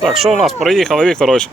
Так, що у нас? Приїхали, Вікторович.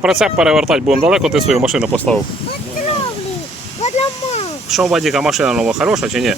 Прицеп перевертати будемо. Далеко ти свою машину поставив. Батавлі, поламав. Що у Вадіка машина нова хороша чи ні?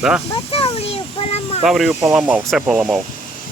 Да? Батавлі поламав. Таврію поламав, все поламав.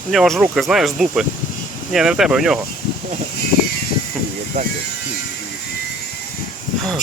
У нього ж руки, знаєш, з дупи. Ні, не в тебе, в нього.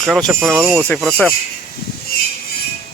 Коротше, перевернули цей прицеп.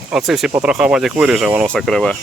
Оці всі потроха Вадік виріже, воно все криве.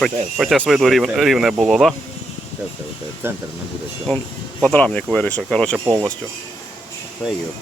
Хоч, хоча з виду рівне було, так? Да? Це, це, це, центр не буде все. Ну, подрамник вирішив, коротше, повністю.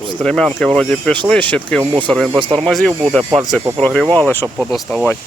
Стремянки вроді пішли, щитки в мусор він без тормозів буде, пальці попрогрівали, щоб подоставати.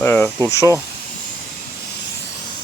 Е, тут що?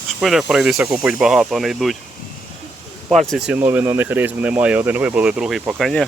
Шпиляк прийдеться купити багато, не йдуть. Пальці ці нові на них різьб немає, один вибили, другий поки ні.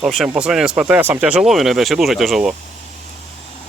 В общем, по сравнению з ПТСом тяжело він йде чи дуже тяжело?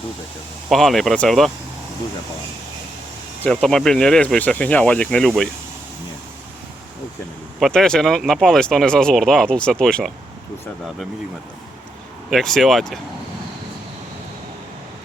Дуже тяжко. Поганий прицеп, так? Да? Дуже погано. Ці автомобільні різьби, вся фігня, Вадік не любить. Ні. Взагалі не люблю. ПТС на, на палець то не зазор, да? а тут все точно. Тут все, да, до міліметра. Як в Сіваті.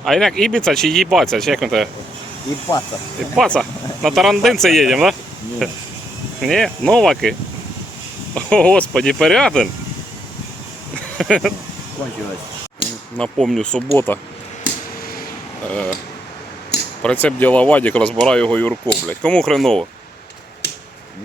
А як ібіца чи їбаться, чи як він те? І паца. Ібаться? На Тарандинці їдемо, да? Ні. Ні, новаки. О, господі, поряден. Кончилось. Напомню, субота. Е, Прицеп діла Вадік, розбираю його Юрко, блядь. Кому хреново?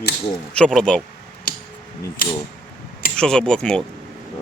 Нікому. Що продав? Нічого. Що за блокнот?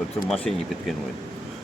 Оцю в машині підкинули.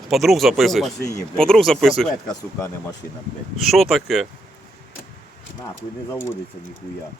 Подруг Що в машині, блядь? Подруг записуєш? Сапетка, сука, не машина, блядь. Що таке? Нахуй не заводиться ніхуя.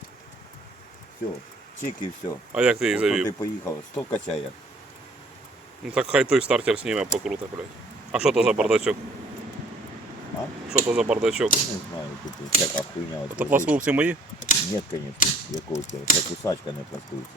Все. Чик і все. А як ти їх Ото ти завів? поїхав. Сто качає. Ну так хай той стартер сніме покруте, блядь. А що то за бардачок? А? Що то за бардачок? Не знаю, тут всяка хуйня. от лежить. пластмовці мої? Нет, конечно. Якого тебе? Це кусачка не пластується.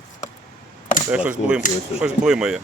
Це щось, блим... Щось блимає.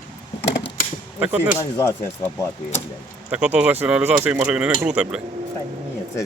Так от не- Сигналізація срабатує, блядь. Так ото за сигналізації може він і не круте, блядь. Та ні, це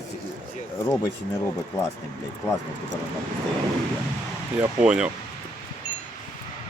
робить чи не робить класний, блядь. Класний, тепер вона постійно. Я поняв.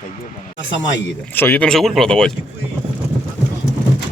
Та йобана. Вона сама їде. Що, їдемо Жигуль продавати?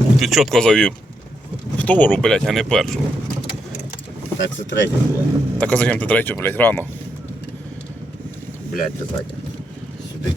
Ух, ти чітко завів. Втору, блядь, а не першу. Так це третя була. Так а зачем ти третю, блядь, рано? Блядь, це задня. Сюди.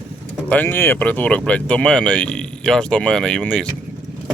Та ні, придурок, блядь, до мене і аж до мене і вниз.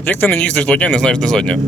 Як ти не їздиш до дня, не знаєш, де задня?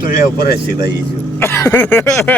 Тож я вперед завжди їздив.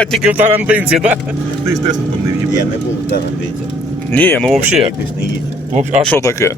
Тільки в Тарантинці, так? Ти з Теслом не в'їбав. Я не був в Тарантинці. Ні, ну взагалі. Ти ж не їздив. Воб- А що таке?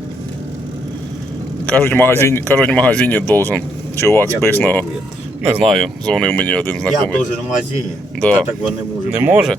Кажуть, в магазині, кажуть, в магазині должен. Чувак з пишного. Не знаю, дзвонив мені один Я знайомий. теж в магазині. Да. Та так воно не може. Не бути. може?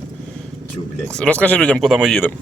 Блядь. Розкажи людям, куди ми їдемо.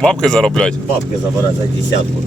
Бабки зароблять. Бабки забирати за десятку.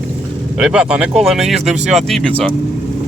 Ребята, ніколи не їздив Сіат Ібіца.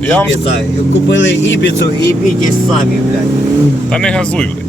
Я вам... Ібіца. Купили Ібіцу і бітесь самі, блядь. Та не газуй, блядь.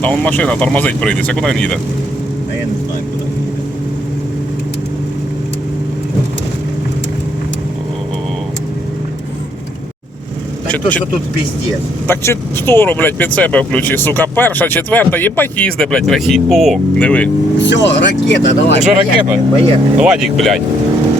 Та вон машина тормозить прийдеться, куди він їде? А я не знаю, куди. їде. О, Так Чи- то, чи- що тут піздець. Так чи втору, блядь, під себе включи, сука, перша, четверта, їбать їзде, блядь, рахі. О, диви. Все, ракета, давай. Уже поехали, ракета? Поехали. Вадік, блядь.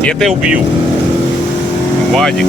Я тебе вб'ю. Вадік.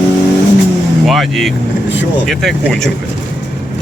Вадік. Що? Я тебе кончу, блядь.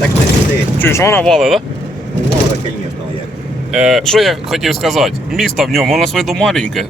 Так ти сюди. Чуєш, вона вали, да? Увага, звісно, як. Е, що я хотів сказати? Місто в ньому, воно виду маленьке.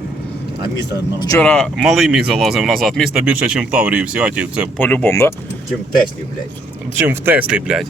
А місто нормально. Вчора малий мій залазив назад. Місто більше, ніж в Таврії, в Сіаті. Це по-любому, да? Чим в Теслі, блядь. Чим в Теслі, блядь.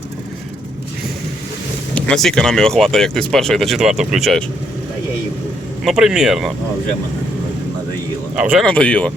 Наскільки нам його хватає, як ти з першої до четвертої включаєш? Та я її був. Ну, примірно. А вже мене надоїло. А вже надоїло?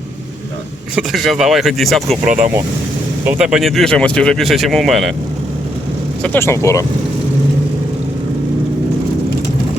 Так. Ну то зараз давай хоч десятку продамо. Бо в тебе недвіжимості вже більше, ніж у мене. Це точно втора?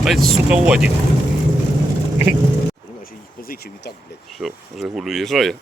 Ай, сука, їх позичив і так, блядь. Все, Жигуль уїжджає.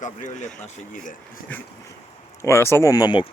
Кабріолет наш їде. Ой, а салон намок.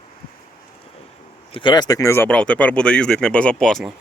Ти крестик не забрав, тепер буде їздити небезопасно.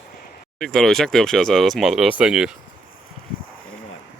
Вікторович, як ти взагалі це розцінюєш?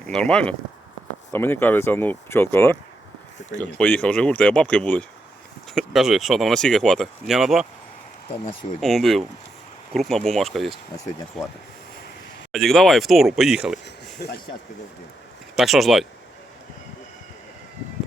Нормально. Нормально? Та мені кажеться, ну чітко, так? Да? Поїхав Жигуль, тебе бабки будуть. Кажи, що там на скільки хватить? Дня на два? Та на сьогодні. О, диви, крупна бумажка є. На сьогодні хватить. Адік, давай, втору, поїхали. Та зараз підожди. Так що ждать?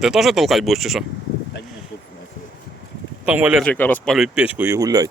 Ти теж толкать будеш чи що? Та ні, тут на сьогодні. Там Валерчика розпалюй печку і гуляй.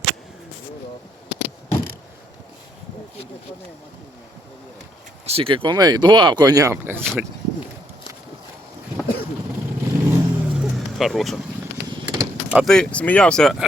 Скільки коней? Два коня, блядь. Хороша. А ти сміявся.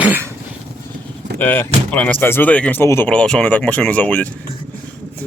Е, правильно сказати, з людей, яким Славуту продав, що вони так машину заводять.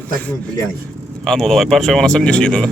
Так, ну, блядь. А ну давай, перша вона сильніше їде, так?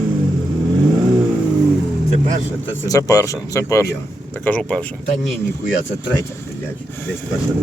Це перше? Та це, Це перша, це перша. Я кажу перша. Та ні, ніхуя, це третя, блядь. Десь перша.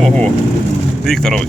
Ого. Вікторович.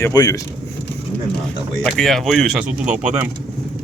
Я боюсь. Не надо, бо Так я боюсь, зараз отуди впадемо.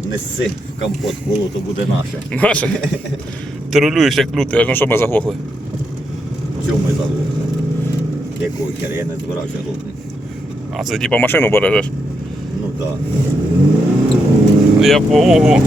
не сси в компот, коло то буде наше. Наше? Ти рулюєш як лютий, аж на що ми заглохли. Чому ми заглохли? Якого хера, я не збирався глохнути. А це типа машину бережеш. Ну так. Я по ого.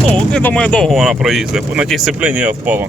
Ну, я думаю, довго вона проїздить. На тій сцепленні я впала.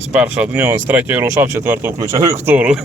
З першого до нього з третьої рушав, четверту включав втору.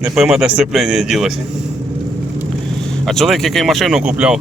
Не пойме, де сцеплення ділося. А чоловік, який машину купляв,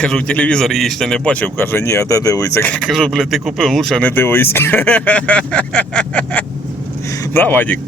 кажу, телевізор її ще не бачив, каже, ні, а де дивиться? Кажу, блядь, ти купив, лучше не дивись. Да, Вадік?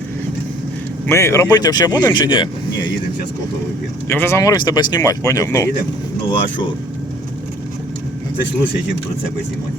Ми робити ще будемо чи ні? Ні, їдемо зараз кофе вип'ємо. Я вже заморився тебе знімати, поняв? Ну, Їдемо? Ну а що? Це ж лучше, ніж про себе знімати.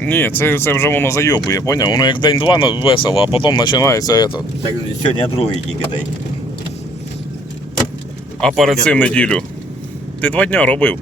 ні, це, це вже воно зайобує, поняв? Воно як день-два весело, а потім починається это. Так сьогодні другий тільки день. А перед цим неділю. Ти два дня робив.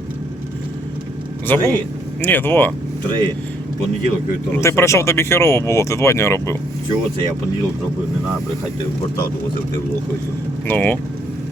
Забув? Три. Ні, два. Три. Понеділок, вівторок. Ти прийшов, тобі херово було, ти два дня робив. Чого це я понеділок робив? Не треба брехати, ти в портал довозив, ти в лоховицю. Ну,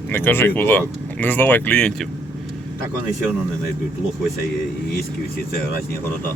не кажи куди. Не здавай клієнтів. Так вони все одно не знайдуть. Лохвиця і і Ісківці це різні города.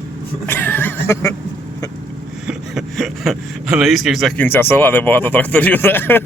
А на Ісківцях кінця села, де багато тракторів. да?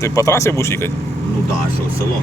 Ти по трасі будеш їхати? Ну так, що село.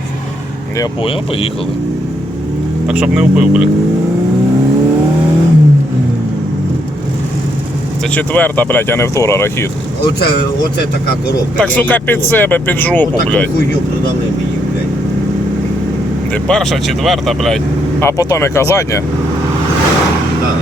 Я понял, поїхали. Так щоб не вбив, блядь. Це четверта, блядь, а не втора рахіт. Оце, оце така коробка. Так, Я сука, її під помню. себе, під жопу, Отаку блядь. хуйню продали мені, блядь. Ти перша, четверта, блядь. А потім яка задня. Так,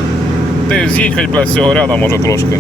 Ти з'їдь хоч, блядь, з цього ряду, може трошки.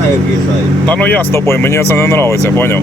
хай об'їжджають. Та ну я з тобою, мені це не нравиться, поняв?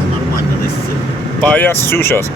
Та нормально не сил. Та я сю щас.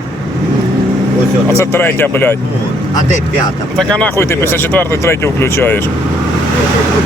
Ось А це третя, блядь. Ну, А де п'ята? Так а нахуй ти після четвертої, третю включаєш.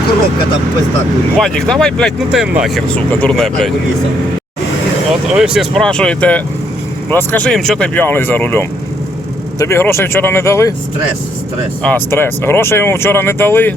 Коробка там куліса. Вадік, давай, блядь, ну ти нахер, сука, дурне, блядь. От ви всі спрашуєте, розкажи їм, що ти п'яний за рулем. Тобі грошей вчора не дали? Стрес, стрес. А, стрес. Грошей йому вчора не дали.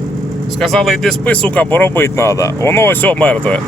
Сказали, йди спи, сука, бо робити треба. Воно ось мертве.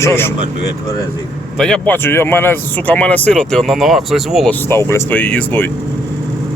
Що ж? я мертвий, я тверезий. Та я бачу, я, мене, сука, мене сироти, на ногах хтось волос встав, блядь, з твоєю їздою.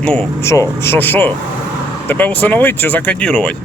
Ну, що, що, що? Тебе усиновить чи закодірувати?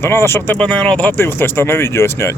Та треба, щоб тебе, наверное, отгатив хтось та на відео зняти.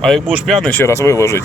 А як будеш п'яний, ще раз виложить.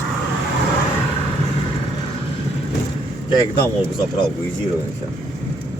Я як дам об заправку і зірвався.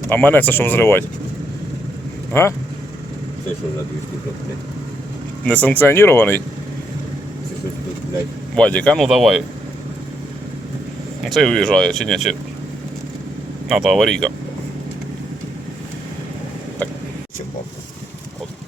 А мене це що взривати? А? Це що за дві штуки, блядь? Несанкціонірований? Це що тут, блядь? Вадик, а ну давай. Це уїжджає, чи ні? Чи... А, то аварійка. Чим бабка?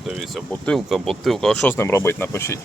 Дивіться, бутилка, бутилка. А що з ним робити? Напишіть.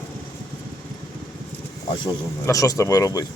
А що з мною? А що з тобою робити?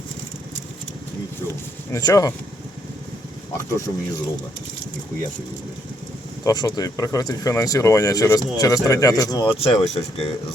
Нічого. Нічого? А хто що мені зробить? Ніхуя собі. То що ти прекратить фінансування через, Візьму через оце- три дня ти. Візьму оце ось ось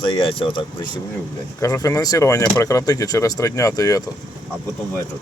за яйця отак прищемлю, блядь. Кажу, фінансування прекратить і через три дня ти это. А потім этот,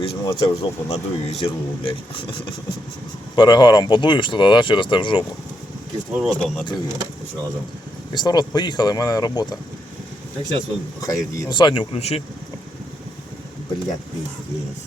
візьму оце в жопу надую і зірву, блядь. Перегаром подуєш туди, да, через те в жопу. Кислородом надую зразу. Кислород, поїхали, в мене робота. Так зараз він хай їде. Ну, задню включи. Блядь, пиздец.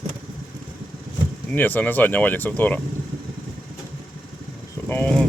Ні, це не задня, Вадик, це втора. Ну,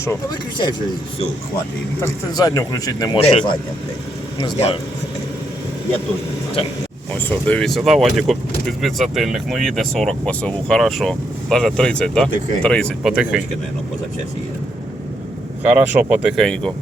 що? Та виключай вже і все, хватить. їм, Так блядь. ти задню включити не Де можеш. задня, блядь? Не знаю. Я, я теж не знаю. Тя- Ось все, дивіться, да, Вадіку під підзатильник, ну їде 40 по селу, хорошо. Даже 30, да? Потихеньку. 30, потихеньку. Мовчки, наверное, позавчасі їде. Хорошо, потихеньку.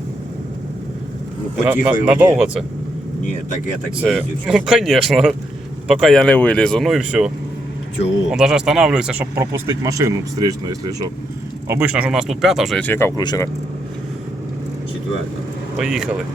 Ну, На, на, надовго це? Ні, так я так Це. їздив. Ну, звісно. Поки я не вилізу, ну і все. Чого? Он даже останавливается, щоб пропустити машину встречну, якщо що. Обично ж у нас тут п'ята вже, чи яка включена. Четверта. Поїхали.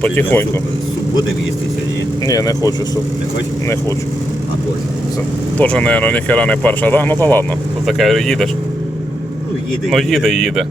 Потихоньку. Суп, будемо їсти сьогодні? Ні, не хочу суп. Не хочеш? Не хочу. А боже. Це теж, мабуть, ніхера не перша, да? Ну та ладно. То таке їдеш. Ну їде. Ну їде, їде.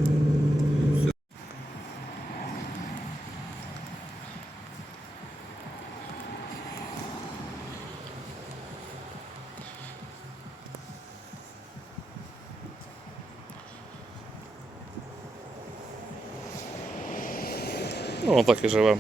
Ну, отак і живемо.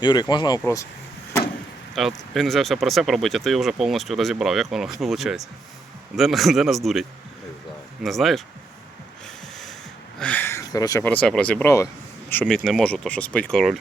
Юрік, можна вопрос? А от він взявся прицеп робити, а ти його вже повністю розібрав. Як воно виходить? Де, де нас дурять? Не знаю. Не знаєш? Коротше, прицеп розібрали. Шуміть не можу, то що спить король.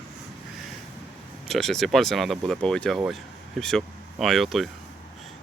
Зараз ці пальці треба буде повитягувати. І все. А, і отой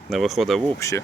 не виходить взагалі.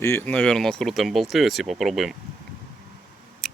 І, мабуть, відкрутимо болти оці, попробуємо.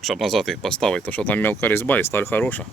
Щоб назад їх поставити, то що там мелка різьба і сталь хороша.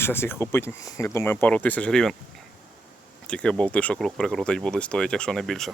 Зараз їх купити, я думаю, пару тисяч гривень. Тільки болти, що круг прикрутить, будуть стоїть, якщо не більше.